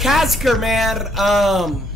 Kazkr, man. Um.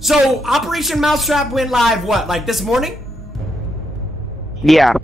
So Operation Mousetrap went live. What, like this morning? Yeah.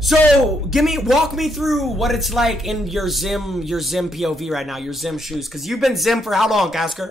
So give me, walk me through what it's like in your XIM, your XIM POV right now, your XIM shoes, because you've been XIM for how long, Kazkr?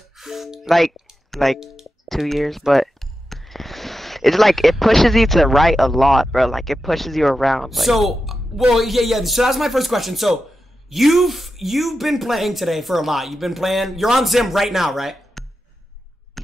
Like, like two years, but it's like it pushes you to the right a lot, bro. Like it pushes you around. Like, So, well, yeah, yeah. So that's my first question. So, you've you've been playing today for a lot. You've been playing. You're on XIM right now, right?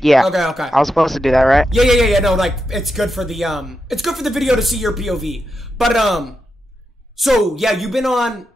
yeah. Okay, okay. I was supposed to do that, right? Yeah, yeah, yeah, yeah. No, like it's good for the um, it's good for the video to see your POV. But um, so yeah, you've been on,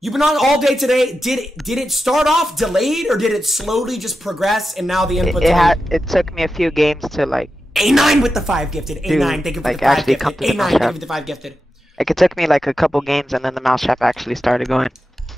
you've been on all day today. Did it did it start off delayed or did it slowly just progress and now the It, it had. It took me a few games to like. A9 with the five gifted. A9, Dude, thank you for like, the five gifted. A9, mouse thank you for the five gifted. Like it took me like a couple games, and then the mouse trap actually started going.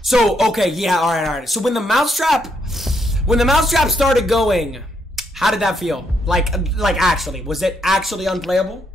So okay, yeah, all right, all right. So when the mousetrap, when the mousetrap started going, how did that feel? Like, like actually, was it actually unplayable?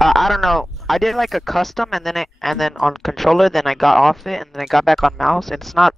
Uh, I don't know. I did like a custom, and then it, and then on controller, then I got off it, and then I got back on mouse, and it's not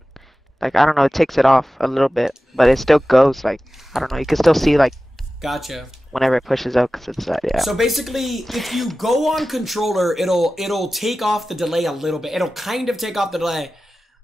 like I don't know. It takes it off a little bit, but it still goes. Like I don't know. You can still see like Gotcha. Whenever it pushes out, cause it's uh, yeah. So basically, if you go on controller, it'll it'll take off the delay a little bit. It'll kind of take off the delay.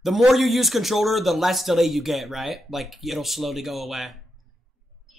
The more you use controller, the less delay you get, right? Like it'll slowly go away.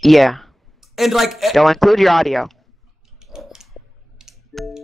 yeah. And like, eh, They'll include your audio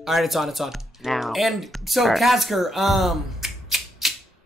all right, it's on, it's on. now. And so. Kazkr, um,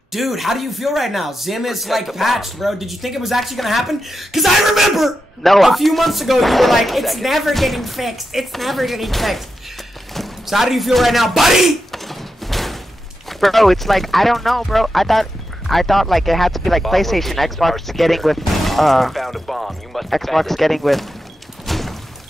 dude, how do you feel right now? XIM is like patched, bro. Did you think it was actually gonna happen? Because I remember No, a I- few months ago you were like, "It's never getting fixed. It's never getting fixed." So how do you feel right now, buddy? Bro, it's like I don't know, bro. I thought I thought like it had to be like PlayStation, Xbox getting with uh found a bomb. You must Xbox getting with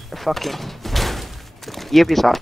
the fucking Ubisoft.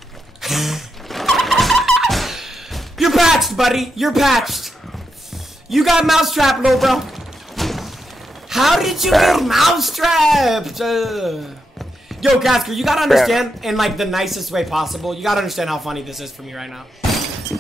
You're patched, buddy. You're patched. You got mousetrap, little bro. How did you get mousetrapped? Uh, yo, Kazkr, you gotta understand in like the nicest way possible. You gotta understand how funny this is for me right now.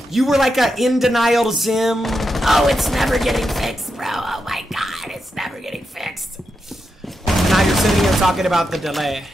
You were like a in denial XIM. Oh, it's never getting fixed, bro. Oh my god, it's never getting fixed. Now you're sitting here talking about the delay.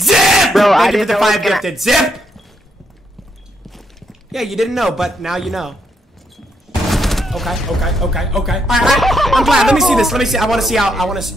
Zip! Bro, I Thank you didn't the know it was five gonna- gifted. Zip! Yeah, you didn't know, but now you know. Okay, okay, okay, okay. All right, all right. I'm glad. Let me see this. Let me see. I want to see how. I want to see.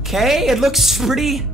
Okay, it looks pretty.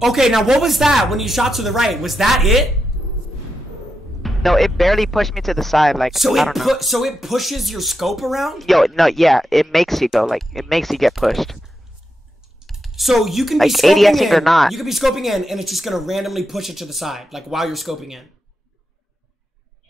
Okay, now what was that when you shot to the right? Was that it? No, it barely pushed me to the side. Like So I it don't know. pu- so it pushes your scope around. Yo, no, yeah, it makes you go like it makes you get pushed. So you can be Like, scoping ADSing in. or not. You can be scoping in, and it's just gonna randomly push it to the side, like while you're scoping in.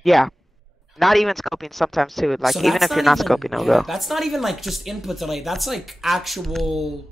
Yeah. Not even scoping sometimes too. Like So even if you're not even- scoping, it'll yeah, go. That's not even like just input delay. That's like actual.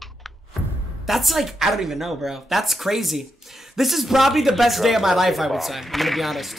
That's like I don't even know, bro. That's crazy. This is probably the best day of my life. I would say. I'm gonna be honest.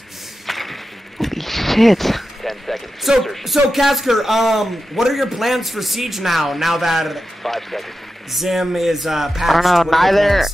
Holy shit. Ten seconds. So, insertion. so Kazkr, um, what are your plans for Siege now? Now that Five seconds. XIM is uh, I patched. don't know. What Neither.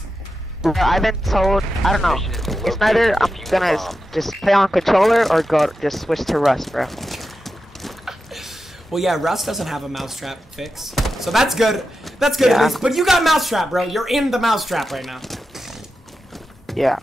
I've been told. I don't know. It's neither I'm gonna just play on controller or go just switch to Rust, bro. Well, yeah, Rust doesn't have a mousetrap fix, so that's good. That's good Yeah. at least. But you got mousetrap, bro. You're in the mousetrap right now. Yeah.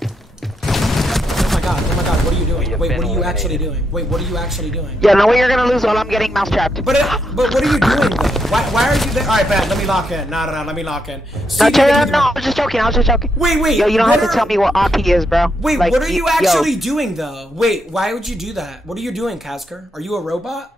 Oh my god! Oh my god! What are you doing? Wait, what are you actually doing? Wait, what are you actually doing? Yeah. No way you're gonna lose while I'm getting mouse trapped. But uh, but what are you doing? Though? Why why are you there? All right, bad. Let me lock in. No, no, no. Let me lock in. No, See, no, no, no, I was just joking. I was just joking. Wait, wait. Yo, you don't what have to tell me what OP is, bro. Wait, Like, what are you actually Yo, doing though? Wait, why would you do that? What are you doing, Kazkr? Are you a robot?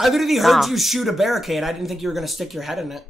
I literally heard Nah. you shoot a barricade. I didn't think you were gonna stick your head in it.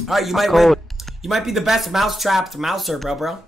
All right, you might cold. win. You might be the best mouse trapped mouser, bro, bro.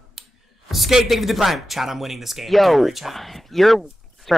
Skate, thank you for the prime. Chat, I'm winning this game. Yo, worry, you're, bro.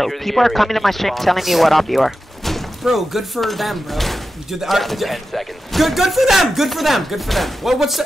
Secure the People are coming to my stream telling me what OP you are. Bro, good for them, bro. Do the, Down uh, to ten seconds. good, good for them. Good for them. Good for them. Well, what's the,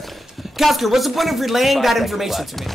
Kazkr? What's the point of relaying Five that information left. to me?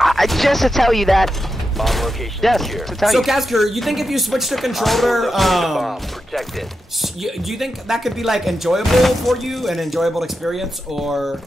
I, I- just to tell you that. Bomb location Yes, secure. to tell So, you. Kazkr, you think if you switch to controller, um, bomb. Protect it. you, do you think that could be like enjoyable for you, an enjoyable experience, or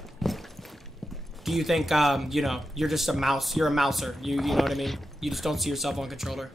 do you think, um, you know, you're just a mouse, you're a mouser, you, you know what I mean? You just don't see yourself on controller.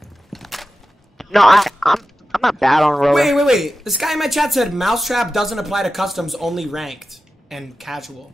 No, I, I'm I'm not bad on roller. Wait, wait, wait. This guy in my chat said Mousetrap doesn't apply to customs, only ranked and casual.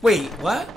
Wait, what?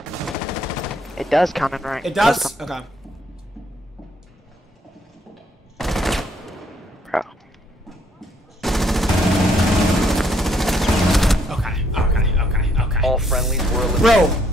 It does count in rank. It does? Custom, Okay. bro. Okay, okay, okay, okay. All friendlies were eliminated. Bro, what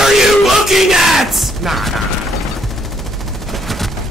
are you looking at? Nah, nah, nah.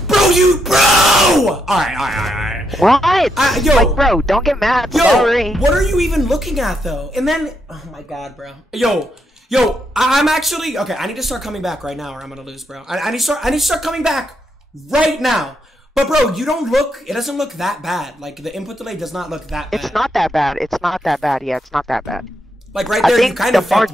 Bro, you, bro! Alright, alright, alright, alright. What? Uh, yo. like, bro, don't get mad. Yo, Sorry. what are you even looking at though? And then, oh my god, bro. Yo, yo, I- I'm actually okay. I need to start coming back right now, or I'm gonna lose, bro. I, I need to start. I need to start coming back right now. But bro, you don't look. It doesn't look that bad. Like the input delay does not look that bad. It's not that bad. It's not that bad. Yeah, it's not that bad. Like right there. you kind the of more fucked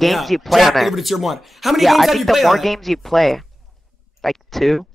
games up. you play it- but it's your one. How many Yeah, games I have think you the played more on it? games you play, like two.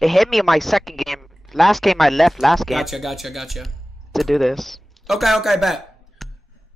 It hit me in my second game. Last game I left last game Gotcha, gotcha, gotcha. to do this. Okay, okay, bet.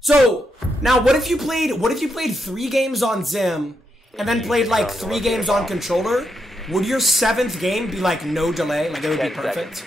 So now, what if you played? What if you played three games on XIM, and then played like three games on controller? Would your seventh game be like no delay? Like it would be perfect.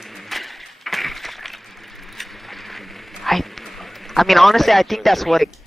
I mean honestly, I think that's what. It,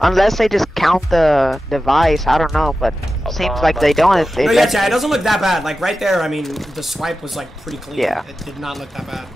unless they just count the device, I don't know. But seems like they don't. If they No, yeah, let Chad, it doesn't look that bad. Like right there, I mean, the swipe was like pretty clean. Yeah. It did not look that bad.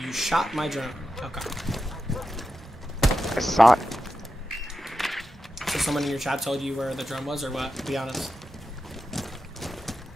you shot my drone. Okay. I saw it. So someone in your chat told you where the drone was, or what? To be honest.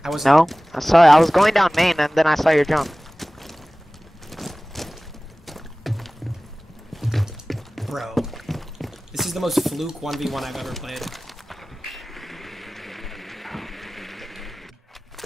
I was No, I saw it. I was going down main, and then I saw your jump. Bro, this is the most fluke 1v1 I've ever played.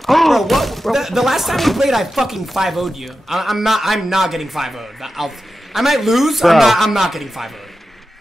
Oh, Bro, what? The, the last time we played, I fucking 5 0'd you. I, I'm not. I'm not getting 5 0'd. I'll. I might lose. I'm not. I'm not getting 5 0'd.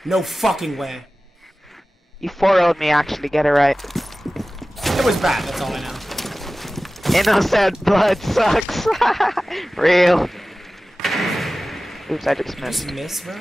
No fucking way. You 4 0'd me. Actually, get it right. It was bad. That's all I know. Innocent blood sucks. Real. Oops, I just missed. Just miss, bro.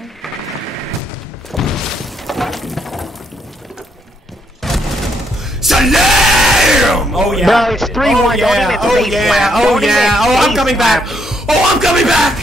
Salam! Oh yeah. Bro, it's 3-1, Oh don't even Oh face yeah. slam, Oh don't yeah. even Oh, I'm face coming back. Oh, I'm coming back.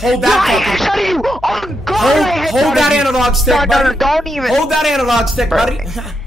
Hold I that. fucking- headshot you! Oh god! Hold, I hold that analog stick, No, no, buddy. don't even. Hold that analog stick, buddy.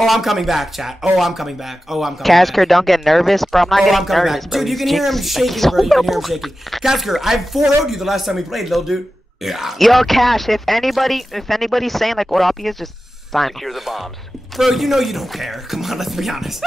Oh my god. I'm coming back, chat. Oh, I'm coming back. Oh, I'm coming Kazkr, back. don't get nervous, bro. I'm not Oh, getting I'm coming nervous, back. bro. Dude, you can hear him shaking, bro. You can hear him shaking. Kazkr, I 4 you the last time we played, little dude. Yeah. Yo, Cash, if anybody, if anybody's saying like what OP is, just sign. Secure the bombs. Bro, you know you don't care. Come on, let's be honest.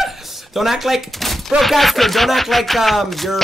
Don't act like, bro, Kazkr, don't act like um you're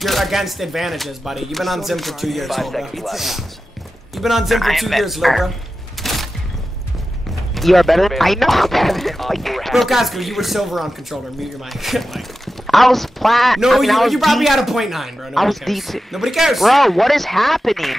you're against advantages, buddy. You've been on XIM for two years, Five old, bro. You've been on XIM for two years, little bro. You are better than I know. I'm better than like, Bro, has Kazkr, you were silver on controller. Mute your mic. like, I was plat. no, I mean, you, was you probably D- had a point nine, bro. Nobody was cares. D2. Nobody cares. Bro, what is happening?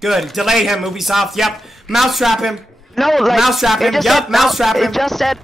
Good. Delay him, Ubisoft. Yep. Mousetrap him. No, like Mousetrap him. Yep, Yup, said- mousetrap It him. just said,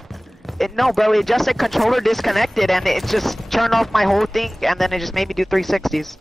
it, no, bro. It just said controller disconnected, and it just turned off my whole thing, and then it just made me do 360s.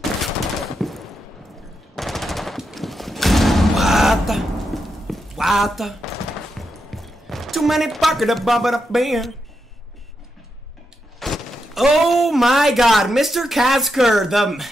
What the? What the? Too many bucket of bump it up band. Oh my god, Mr. Kazkr, the.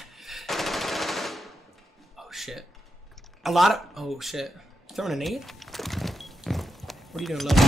Oh shit. A lot of. Oh shit. Throwing a nade? What are you doing, Logan?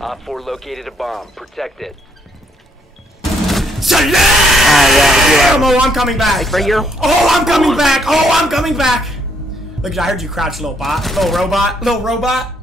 Op 4 located a bomb. Protect it. Salam! Yeah, Oh, I'm coming back. For your Oh, I'm coming back. Oh, I'm coming back. Look, I heard you crouch, little bot, little robot, little robot.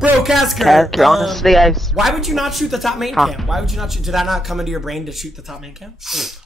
Bro, Kazkr. character. um, Honestly, I. Why would you not shoot the top main Huh. cam? Why would you not shoot? Did that not come into your brain to shoot the top main cam?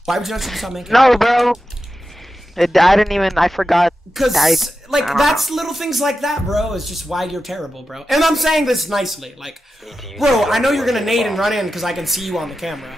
Why would you not shoot the top main cam? No, bro. It, I didn't even. I forgot. Because, I- like, I don't that's little things like that, bro, is just why you're terrible, bro. And I'm saying this nicely. Like, Need to use bro, I know you're gonna nade and run in because I can see you on the camera.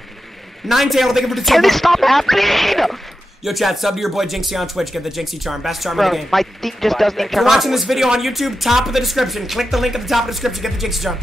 Nine tail, thank you for the Can two. this stop happening? Yo, chat, sub to your boy Jynxzi on Twitch. Get the Jynxzi charm. Best charm in the game. my thing just doesn't even If you're watching this video on YouTube, top of the description. Click the link at the top of the description. Get the Jynxzi charm.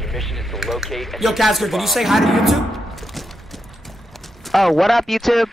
Your mission is to locate and Yo, defuse Kazkr, the can you say hi to YouTube? Oh, what up, YouTube?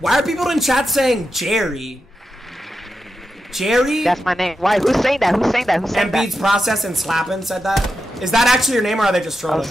Why are people in chat saying Jerry? Jerry That's my name. Why? Who's saying that? Who's saying that? Who's saying Embiid's that? process and slapping said that. Is that actually your name or are they just Oh, trolling?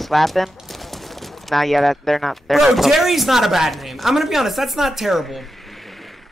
Slapping? Nah, yeah, uh, that, they're not. They're Bro, not Jerry's not a bad name. I'm gonna be honest, that's not terrible.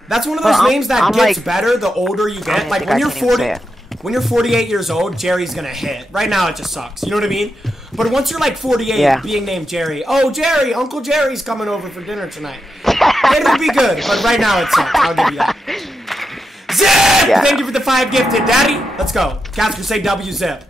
That's one of those names that I'm gets like- better the older you get. Like when you're 40, when you're 48 years old, Jerry's gonna hit. Right now, it just sucks. You know what I mean? But once you're like 48, Yeah. being named Jerry, oh Jerry, Uncle Jerry's coming over for dinner tonight. It'll be good. But right now, it sucks. I'll give you that. Zip! Yeah. Thank you for the five gifted, Daddy. Let's go. Kazkr, say W zip.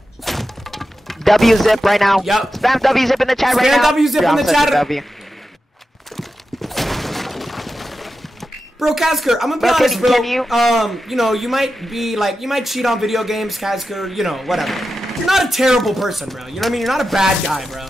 W zip right now. Yep. Spam W zip in the chat right Spam now. W zip in I'm the chat. W. Bro, Kazkr, I'm gonna be Bro, honest, bro. you- Um, you know, you might be like, you might cheat on video games, Kazkr. You know, whatever. You're not a terrible person, bro. You know what I mean? You're not a bad guy, bro.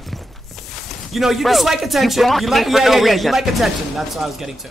You know, you Bro, just like attention. blocked You, like, yeah, no yeah, yeah. You like attention. That's what I was getting to.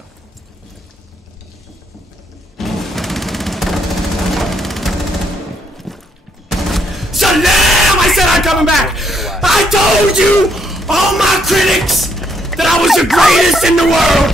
I told you, all my critics, that I was the greatest in the world.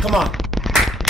Come on.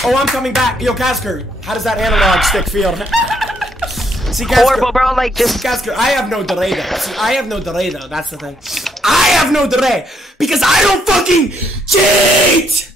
Oh, I'm coming back. Yo, Kazkr, how does that analog stick feel? See, Kazkr, Horrible, bro. Like just. Kazkr, I have no delay though. See, I have no delay though. That's the thing. I have no delay because I don't fucking cheat.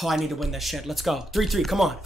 Oh, I need to win this shit. Let's go. Three three. Come on.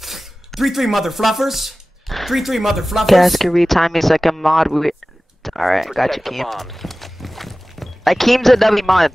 Three three, mother fluffers. Three three, mother fluffers. Kazkr retime is like a mod. We... All right, got you, Protect the Keem. bombs. Like Keem's a W mod.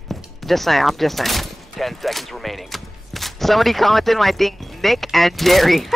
Just saying. I'm just saying. Ten seconds remaining. Somebody commented my thing, Nick and Jerry.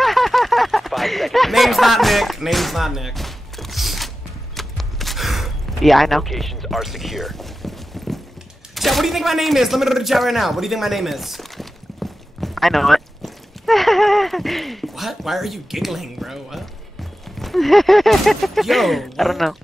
Five seconds. Name's not Nick. Name's not Nick. yeah, I know. Locations are secure. Chat, what do you think my name is? Let me know in the chat right now. What do you think my name is? I know it. What? Why are you giggling, bro? What? Yo, I don't know.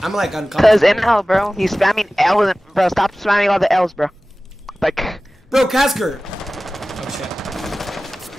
I'm like Cause uncomfortable. in L, bro, he's spamming L, and bro, stop spamming all the L's, bro. Like, Bro, Kazkr. Oh shit.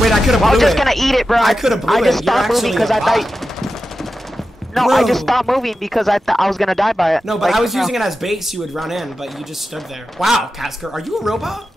Wait, I could have I was just it. gonna eat it, bro. I coulda I just it. You're stopped moving because a I bot. thought. No, I just stopped moving because I thought I was gonna die by it. No, but Like, I was no. using it as base. You would run in, but you just stood there. Wow, Kazkr, are you a robot?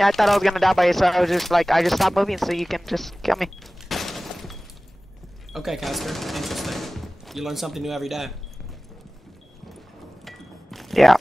Yeah, I thought I was gonna die by it, so I was just like, I just stopped moving so you can just kill me. Okay, Kazkr. Interesting. You learn something new every day. Yeah!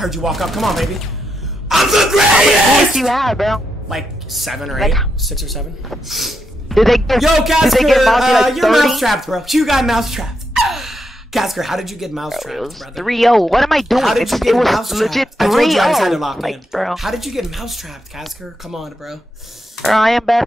Heard you walk up. Come on, baby. I'm the greatest! How bullets greatest! you have, bro? Like seven or Like- eight? Six or seven? Did they give? Yo, did they Kazkr, give uh, like you're 30? mouse trapped, bro. You got mouse trapped. Kazkr, how did you get mouse It trapped, was brother? 3-0. What am I doing? How did It's, you it get was mouse legit trapped? I told you I just had to 3-0. in. Like, bro, How did you get mouse trapped, Kazkr? Come on, bro. bro, I am better.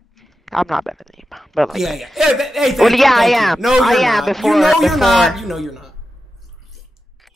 I'm not better than you, but like, Yeah, yeah. Hey, hey, Well, yeah, I you. am. No, you're I am not. before- you know you're not. You know you're not.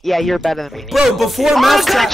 Yeah, you're better than me. Bro, before Oh, Mousetrap,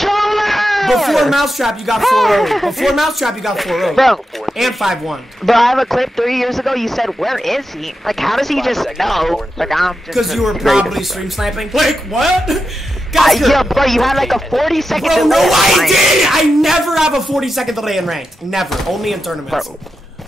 before Mousetrap, you got 4-0. Before Mousetrap, you got 4-0. Bro, And 5-1. Bro, I have a clip three years ago. You said, "Where is he?" Like, how does he just know? Like. I'm just Because you were probably stream sniping. Like, what? Uh, yeah, bro, you had like a 40 second Bro, delay. no, I did! I never have a 40 second delay in ranked. Never. Only in tournaments. Bro.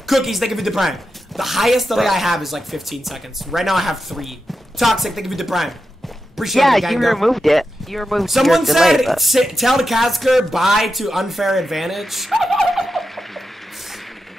Cookies, thank you for the prime. The highest delay I have is like 15 seconds. Right now I have three. Toxic, thank you for the prime. Appreciate Yeah, it, gang. you go. removed it. You removed. Someone delay, said, si- tell Kazkr bye to unfair advantage.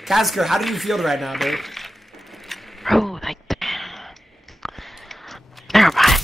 Kazkr, how do you feel right now, dude? Bro, like, never mind.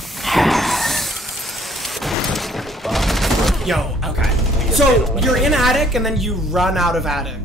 Yo, okay. So you're in attic and then you run out of attic.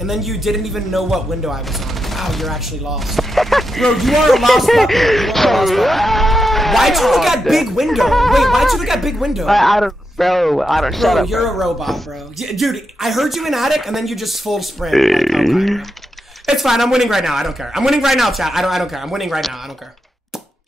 And then you didn't even know what window I was on. Wow, you're actually lost. Bro, you are a lost puppy. You are a lost puppy. Why'd you look at big window? Wait, why'd you look at big window? I, I don't, bro. I don't. Shut Bro, up. you're bro. a robot, bro. Dude, I heard you in attic and then you just full sprint. Like, okay. It's fine. I'm winning right now. I don't care. I'm winning right now, chat. I don't. I don't care. I'm winning right now. I don't care.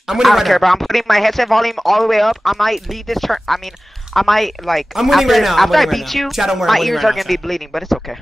I'm winning I don't right care, now. bro. I'm putting my headset volume all the way up. I might lead this turn. I mean, I might like. I'm winning after, right now, I'm After I winning right beat you, Chat, don't worry, I'm my ears right are now, gonna be bleeding, but it's okay.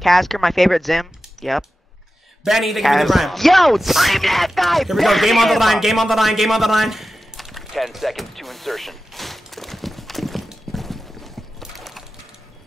Kazkr, my favorite XIM. Yep. Benny, thank you for the prime. Yo, time that guy. Here we go. Game on the line. Game on the line. Game on the line. 10 seconds to insertion.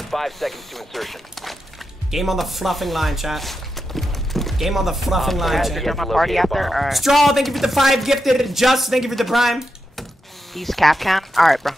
5 seconds to insertion. Game on the fluffing line, chat. Game on the fluffing line, Guys, yeah. you're chat. doing my party out there? Alright. Straw, thank you for the five gifted. Just, thank you for the prime. He's Capcan? Alright, bro.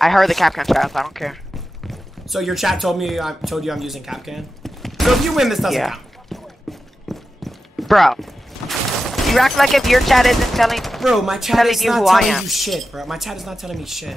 I heard the Capcan chat, I don't care. So your chat told me, I told you I'm using Capcan. So if you win, this doesn't Yeah. count. Bro. You act like if your chat isn't telling Bro, my chat Telling is you not telling you shit, bro. My chat is not telling me shit.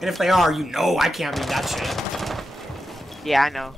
And if they are, you know I can't read that shit. Yeah, I know.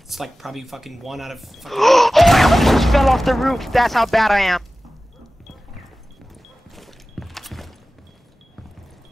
It's like probably fucking one out of fucking... oh, I almost just fell off the roof. That's how bad I am.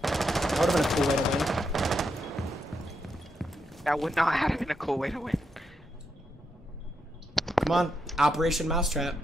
That would have been a cool way to win. That would not have been a cool way to win. Come on, Operation Mousetrap.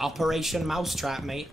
Operation Mousetrap, mate.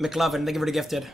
McLovin, thank you for the gifted.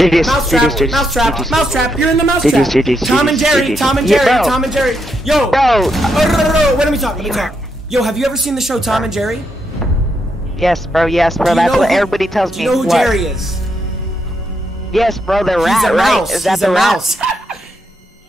GG's, Mousetrap, GG's, GG's, mousetrap, GG's. mousetrap, you're in the mousetrap. GG's, GG's, Tom and Jerry, Tom and Jerry. Tom and Jerry. Yo, Bro, Oh, no, no, no, wait, let me talk, let me talk. Yo, have you ever seen the show Tom and Jerry? yes, bro, yes, bro. That's what who- everybody tells Do me. you know who What? Jerry is? Yes, bro, the rat, He's a right? mouse. Is that He's the a rat? mouse.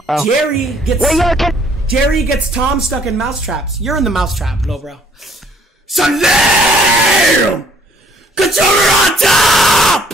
Oh. Jerry gets Wait, yo, can Jerry gets Tom stuck in mousetraps. You're in the mousetrap, no, bro. Sunday! Controller on top!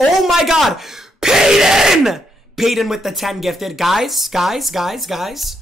Oh my god! Peyton! Peyton with the 10 gifted. Guys, guys, guys, guys.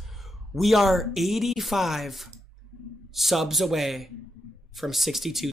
We are 85 subs away from 62